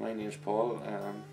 My name's Paul. Um,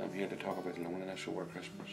I'm here to talk about loneliness over Christmas.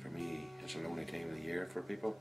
For me, it's a lonely time of the year for people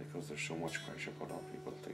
because there's so much pressure put on people to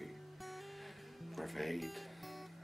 provide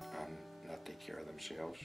and not take care of themselves.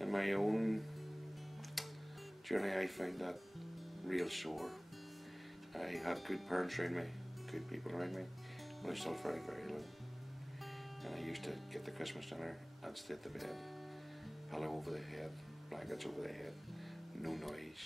In my own journey, I find that real sore. I had good parents around me, good people around me, but I still felt very alone. And I used to get the Christmas dinner and stay at the bed, pillow over the head, blankets over the head, no noise,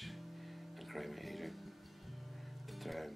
and cry my eyes out. But um,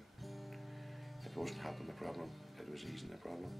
it wasn't helping the problem, it was easing the problem.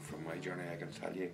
From my journey, I can tell you,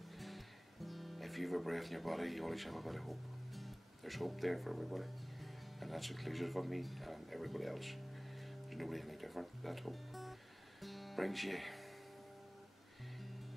if you've a breath in your body, you always have a bit of hope. There's hope there for everybody, and that's inclusive of me and everybody else. There's nobody any different. That hope brings you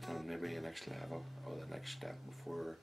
to maybe the next level or the next step before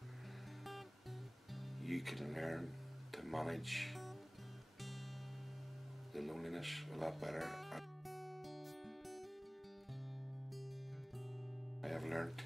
you can learn to manage the loneliness a lot better. I have learned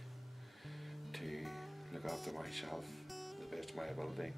to look after myself the best of my ability,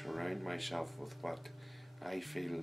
surround myself with what I feel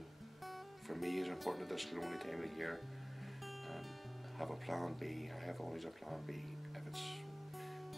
for me is important at this lonely time of year, um, and have a plan B. I have always a plan B. If it's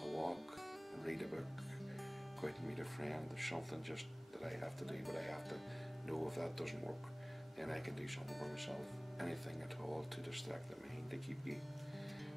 a walk, read a book, go out and meet a friend, there's something just that I have to do, but I have to know if that doesn't work, then I can do something for myself. Anything at all to distract the mind, to keep you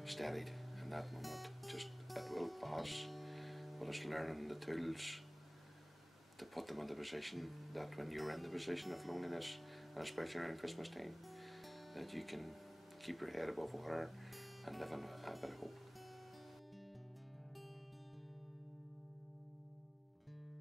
steadied in that moment. Just it will pass, but it's learning the tools to put them in the position that when you're in the position of loneliness, and especially around Christmas time, that you can keep your head above water and live in a, bit of hope.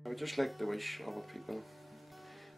I would just like to wish all the people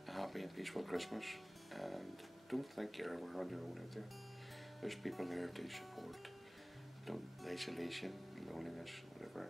a happy and peaceful Christmas and don't think you're ever on your own out there. There's people there to support don't isolation, loneliness, whatever.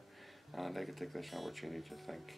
And like to take this opportunity to thank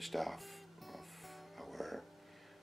the staff of AWARE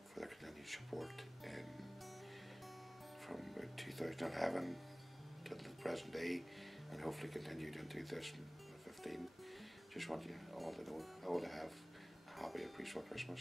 for their continued support in from about 2011 to the present day and hopefully continued in 2015. Just want you all to know, all to have a happy and peaceful Christmas.